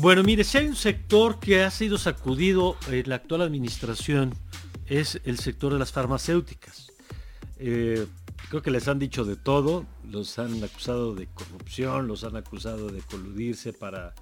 Bueno, mire, si hay un sector que ha sido sacudido en la actual administración, es el sector de las farmacéuticas. Eh, creo que les han dicho de todo, los han acusado de corrupción, los han acusado de coludirse para,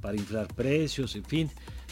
para inflar precios, en fin,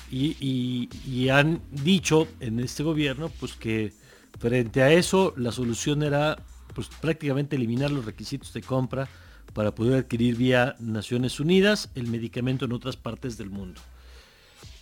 y, y han dicho en este gobierno pues que frente a eso la solución era pues prácticamente eliminar los requisitos de compra para poder adquirir vía Naciones Unidas el medicamento en otras partes del mundo.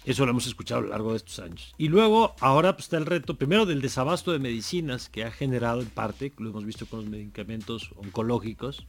Eso lo hemos escuchado a lo largo de estos años. Y luego, ahora pues, está el reto, primero del desabasto de medicinas que ha generado en parte, lo hemos visto con los medicamentos oncológicos,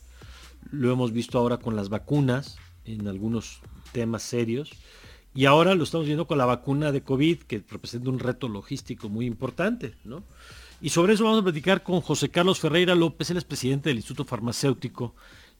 lo hemos visto ahora con las vacunas, en algunos temas serios, y ahora lo estamos viendo con la vacuna de COVID, que representa un reto logístico muy importante, ¿no? Y sobre eso vamos a platicar con José Carlos Ferreira López, es presidente del Instituto Farmacéutico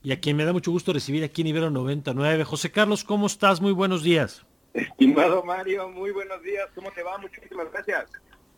y a quien me da mucho gusto recibir aquí en Ibero 99. José Carlos, ¿cómo estás? Muy buenos días. Estimado Mario, muy buenos días. ¿Cómo te va? Muchísimas gracias.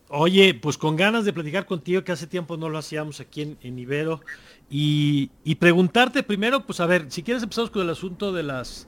Oye, pues con ganas de platicar contigo, que hace tiempo no lo hacíamos aquí en, Ibero, y, preguntarte primero, pues a ver, si quieres empezamos con el asunto de las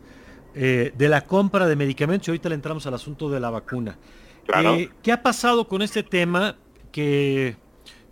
eh, de la compra de medicamentos y ahorita le entramos al asunto de la vacuna. Claro. Eh, ¿Qué ha pasado con este tema que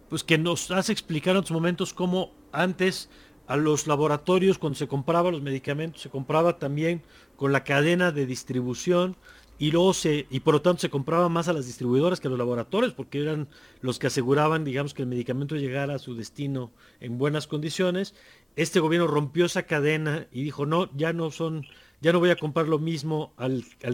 pues que nos has explicado en otros momentos cómo antes a los laboratorios cuando se compraba los medicamentos se compraba también con la cadena de distribución y luego se y por lo tanto se compraba más a las distribuidoras que a los laboratorios porque eran los que aseguraban digamos que el medicamento llegara a su destino en buenas condiciones. Este gobierno rompió esa cadena y dijo no ya no son ya no voy a comprar lo mismo al, al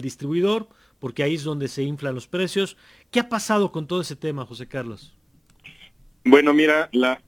distribuidor porque ahí es donde se inflan los precios qué ha pasado con todo ese tema José Carlos bueno, mira, la,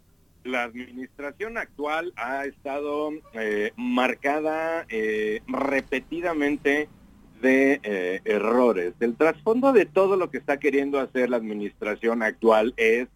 la administración actual ha estado eh, marcada eh, repetidamente de eh, errores. El trasfondo de todo lo que está queriendo hacer la administración actual es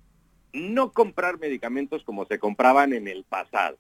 no comprar medicamentos como se compraban en el pasado.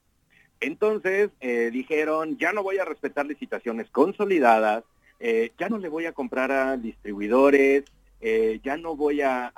Entonces dijeron, ya no voy a respetar licitaciones consolidadas, ya no le voy a comprar a distribuidores, eh, ya no voy a,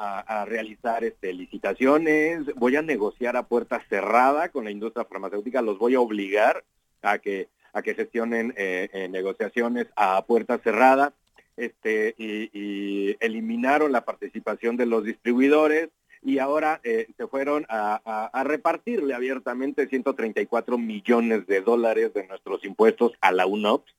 realizar este, licitaciones, voy a negociar a puerta cerrada con la industria farmacéutica, los voy a obligar a que, gestionen eh, negociaciones a puerta cerrada, este, y, eliminaron la participación de los distribuidores y ahora eh, se fueron a, repartirle abiertamente 134 millones de dólares de nuestros impuestos a la UNOPS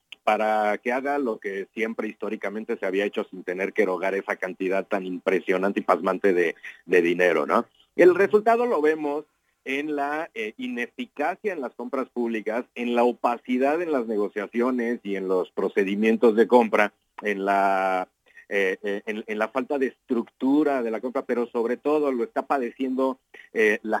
para que haga lo que siempre históricamente se había hecho sin tener que erogar esa cantidad tan impresionante y pasmante de, dinero, ¿no? El resultado lo vemos en la eh, ineficacia en las compras públicas, en la opacidad en las negociaciones y en los procedimientos de compra, en la eh, eh, en, la falta de estructura de la compra, pero sobre todo lo está padeciendo la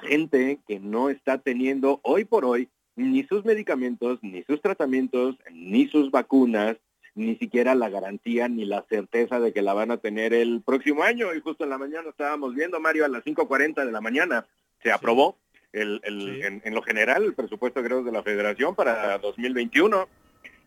gente que no está teniendo hoy por hoy ni sus medicamentos, ni sus tratamientos, ni sus vacunas, ni siquiera la garantía ni la certeza de que la van a tener el próximo año. Y justo en la mañana estábamos viendo, Mario, a las 5.40 de la mañana se aprobó el, en, en, lo general el presupuesto creo de la Federación para 2021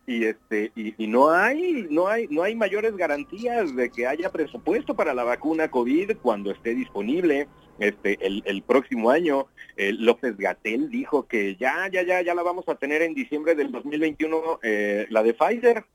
y este y, no hay no hay no hay mayores garantías de que haya presupuesto para la vacuna covid cuando esté disponible este el, el próximo año López Gatel dijo que ya ya ya ya la vamos a tener en diciembre del 2021 eh, la de Pfizer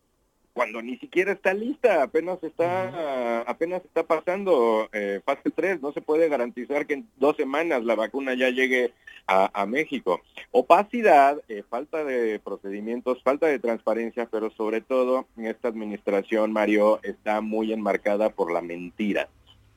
cuando ni siquiera está lista, apenas está, apenas está pasando eh, fase 3, no se puede garantizar que en dos semanas la vacuna ya llegue a, México. Opacidad, eh, falta de procedimientos, falta de transparencia, pero sobre todo en esta administración, Mario, está muy enmarcada por la mentira.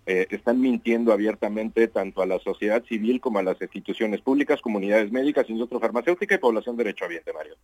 Eh, están mintiendo abiertamente tanto a la sociedad civil como a las instituciones públicas, comunidades médicas, industria farmacéutica y población derechohabiente, Mario.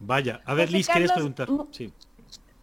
Vaya, a ver, Liz, ¿quieres preguntar? Sí.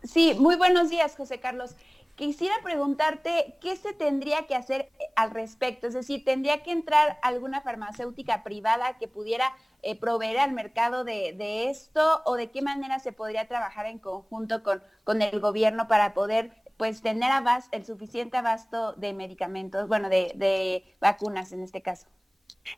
sí, muy buenos días, José Carlos. Quisiera preguntarte qué se tendría que hacer al respecto, es decir, ¿tendría que entrar alguna farmacéutica privada que pudiera eh, proveer al mercado de, esto o de qué manera se podría trabajar en conjunto con, con el gobierno para poder pues tener el suficiente abasto de medicamentos, bueno, de, de vacunas en este caso?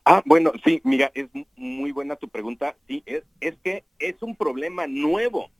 Ah, bueno, sí, mira, es muy buena tu pregunta. Sí, es, es que es un problema nuevo.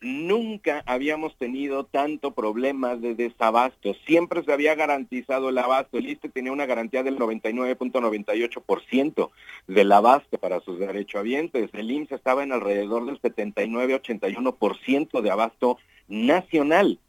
nunca habíamos tenido tanto problemas de desabasto. Siempre se había garantizado el abasto. El ISTE tenía una garantía del 99.98% del abasto para sus derechohabientes. El IMSS estaba en alrededor del 79-81% de abasto nacional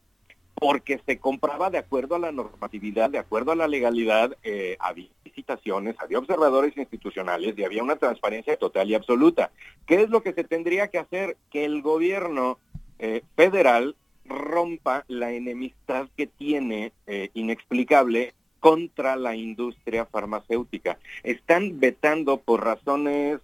porque se compraba de acuerdo a la normatividad, de acuerdo a la legalidad, eh, había licitaciones, había observadores institucionales y había una transparencia total y absoluta. ¿Qué es lo que se tendría que hacer? Que el gobierno eh, federal rompa la enemistad que tiene eh, inexplicable contra la industria farmacéutica. Están vetando por razones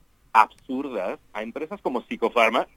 absurdas a empresas como Psicofarma,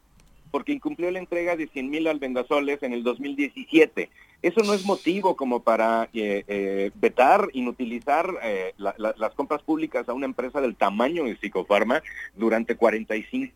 porque incumplió la entrega de 100 mil albendazoles en el 2017. Eso no es motivo como para eh, eh, vetar, inutilizar eh, las compras públicas a una empresa del tamaño de Psicofarma durante 45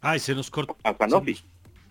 Ay, se nos cortó. A Sanofi.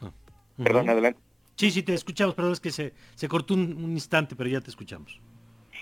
Ah, Perdón, adelante. Sí, sí, te escuchamos, perdón, es que se, se cortó un instante, pero ya te escuchamos.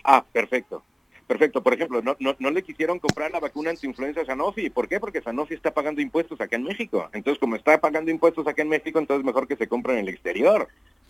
Ah, perfecto. Perfecto. Por ejemplo, no, no, no, le quisieron comprar la vacuna anti-influenza a Sanofi. ¿Por qué? Porque Sanofi está pagando impuestos acá en México. Entonces, como está pagando impuestos acá en México, entonces mejor que se compre en el exterior.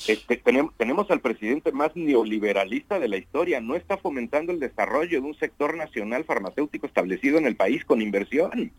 Este, tenemos, tenemos al presidente más neoliberalista de la historia. No está fomentando el desarrollo de un sector nacional farmacéutico establecido en el país con inversión.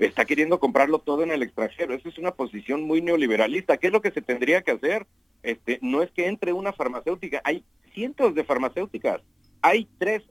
Está queriendo comprarlo todo en el extranjero. Esa es una posición muy neoliberalista. ¿Qué es lo que se tendría que hacer? Este, no es que entre una farmacéutica. Hay cientos de farmacéuticas. Hay tres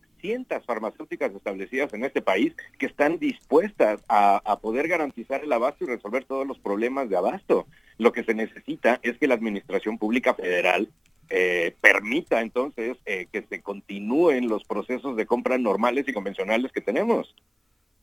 farmacéuticas establecidas en este país que están dispuestas a, poder garantizar el abasto y resolver todos los problemas de abasto. Lo que se necesita es que la Administración Pública Federal eh, permita entonces eh, que se continúen los procesos de compra normales y convencionales que tenemos.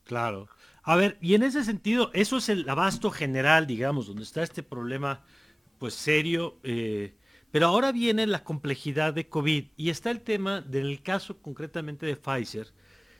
Claro. A ver, y en ese sentido, eso es el abasto general, digamos, donde está este problema pues serio. Eh, pero ahora viene la complejidad de COVID y está el tema del caso concretamente de Pfizer.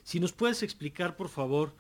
Si nos puedes explicar, por favor,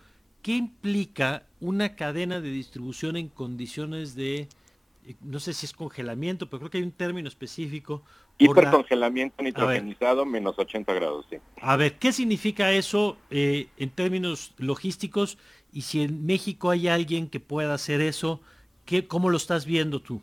qué implica una cadena de distribución en condiciones de, eh, no sé si es congelamiento, pero creo que hay un término específico. Hipercongelamiento nitrogenizado menos 80 grados, sí. A ver, ¿qué significa eso eh, en términos logísticos? Y si en México hay alguien que pueda hacer eso, ¿qué, ¿cómo lo estás viendo tú?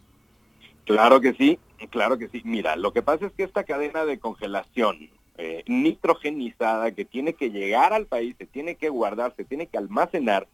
Claro que sí, claro que sí. Mira, lo que pasa es que esta cadena de congelación eh, nitrogenizada que tiene que llegar al país, se tiene que guardar, se tiene que almacenar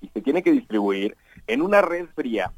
y se tiene que distribuir en una red fría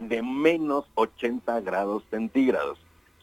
de menos 80 grados centígrados.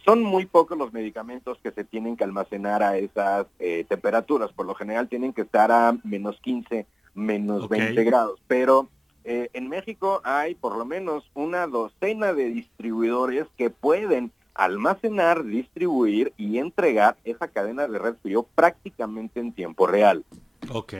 Son muy pocos los medicamentos que se tienen que almacenar a esas eh, temperaturas. Por lo general tienen que estar a menos 15, menos 20 grados. Pero eh, en México hay por lo menos una docena de distribuidores que pueden almacenar, distribuir y entregar esa cadena de red frío prácticamente en tiempo real. Ok.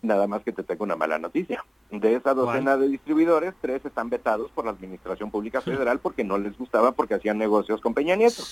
Nada más que te tengo una mala noticia. De esa docena de distribuidores, tres están vetados por la Administración Pública Federal porque no les gustaba porque hacían negocios con Peña Nieto.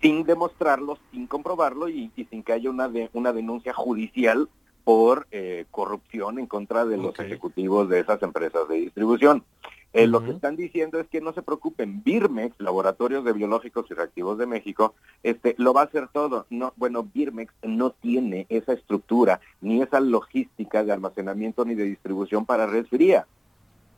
Sin demostrarlo, sin comprobarlo y, sin que haya una, de, una denuncia judicial por eh, corrupción en contra de los ejecutivos de esas empresas de distribución. Eh, lo que están diciendo es que no se preocupen, Birmex, Laboratorios de Biológicos y Reactivos de México, este, lo va a hacer todo. No, bueno, Birmex no tiene esa estructura, ni esa logística de almacenamiento ni de distribución para red fría.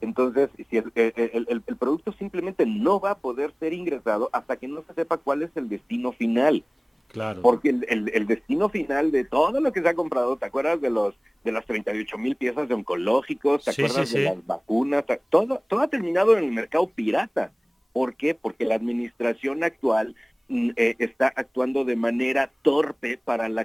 Entonces, si el, el, producto simplemente no va a poder ser ingresado hasta que no se sepa cuál es el destino final. Claro. Porque el, destino final de todo lo que se ha comprado, ¿te acuerdas de los de las 38 mil piezas de oncológicos? ¿Te acuerdas de las vacunas? Todo, todo ha terminado en el mercado pirata. ¿Por qué? Porque la administración actual mm, eh, está actuando de manera torpe para la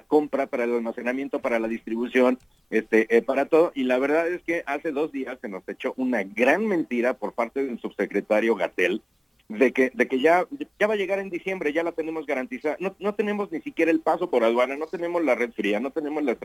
compra, para el almacenamiento, para la distribución, este, eh, para todo. Y la verdad es que hace dos días se nos echó una gran mentira por parte del subsecretario Gatel, de que, de que ya, ya va a llegar en diciembre, ya la tenemos garantizada. No, no tenemos ni siquiera el paso por aduana, no tenemos la red fría, no tenemos la,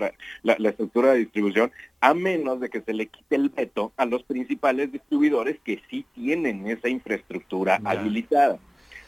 la, estructura de distribución, a menos de que se le quite el veto a los principales distribuidores que sí tienen esa infraestructura habilitada.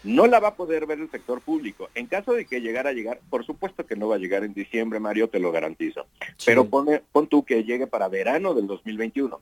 No la va a poder ver el sector público. En caso de que llegara a llegar, por supuesto que no va a llegar en diciembre, Mario, te lo garantizo. Pero pone, pon tú que llegue para verano del 2021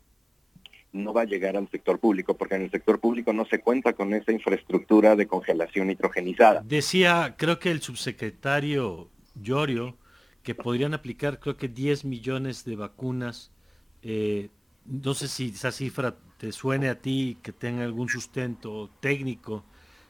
no va a llegar al sector público, porque en el sector público no se cuenta con esa infraestructura de congelación nitrogenizada. Decía, creo que el subsecretario Llorio, que podrían aplicar creo que 10 millones de vacunas eh, no sé si esa cifra te suene a ti, que tenga algún sustento técnico,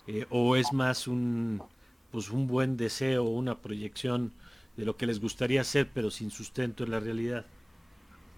eh, o es más un, pues un buen deseo, una proyección de lo que les gustaría hacer, pero sin sustento en la realidad.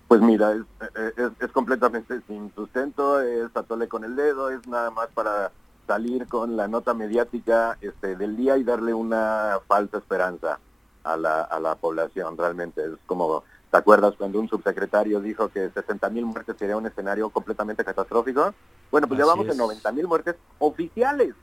Pues mira, es, es, completamente sin sustento, es atole con el dedo, es nada más para salir con la nota mediática este, del día y darle una falsa esperanza a la, a la población. Realmente es como, ¿te acuerdas cuando un subsecretario dijo que 60 mil muertes sería un escenario completamente catastrófico? Bueno, pues ya vamos en 90 mil muertes oficiales.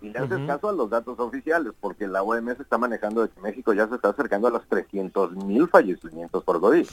Y le haces caso a los datos oficiales, porque la OMS está manejando de que México ya se está acercando a los 300 mil fallecimientos por COVID.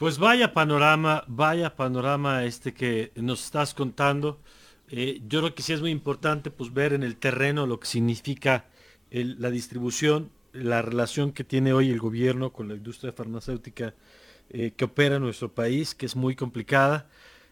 Pues vaya panorama, vaya panorama este que nos estás contando. Eh, yo creo que sí es muy importante pues ver en el terreno lo que significa la distribución, la relación que tiene hoy el gobierno con la industria farmacéutica eh, que opera en nuestro país, que es muy complicada.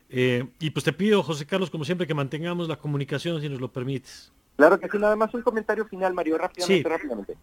Eh, y pues te pido, José Carlos, como siempre, que mantengamos la comunicación si nos lo permites. Claro que sí, nada más un comentario final, Mario, rápidamente, rápidamente.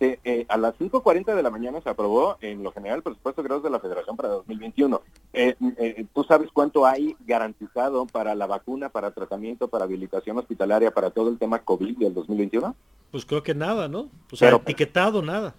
Este, eh, a las 5.40 de la mañana se aprobó en lo general el presupuesto de de la Federación para 2021. Eh, eh, ¿Tú sabes cuánto hay garantizado para la vacuna, para tratamiento, para habilitación hospitalaria, para todo el tema COVID del 2021? Pues creo que nada, ¿no? O sea, etiquetado nada.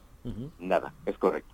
Nada, es correcto.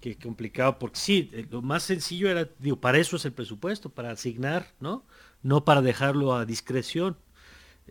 Qué complicado, porque sí, lo más sencillo era, digo, para eso es el presupuesto, para asignar, ¿no? No para dejarlo a discreción.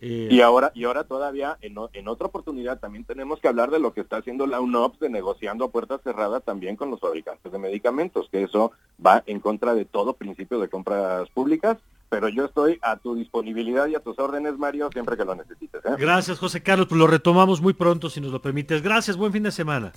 Eh, y ahora y ahora todavía en, en, otra oportunidad también tenemos que hablar de lo que está haciendo la UNOPS de negociando a puerta cerrada también con los fabricantes de medicamentos, que eso va en contra de todo principio de compras públicas. Pero yo estoy a tu disponibilidad y a tus órdenes, Mario, siempre que lo necesites. ¿eh? Gracias, José Carlos. Pues lo retomamos muy pronto, si nos lo permites. Gracias, buen fin de semana.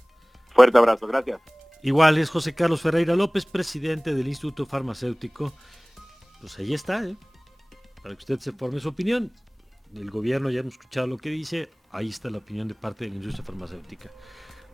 Fuerte abrazo, gracias. Igual es José Carlos Ferreira López, presidente del Instituto Farmacéutico. Pues ahí está, ¿eh? para que usted se forme su opinión el gobierno, ya hemos escuchado lo que dice, ahí está la opinión de parte de la industria farmacéutica.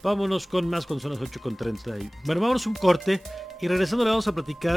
Vámonos con más con zonas 8 con 30. Y, bueno, vámonos un corte y regresando le vamos a platicar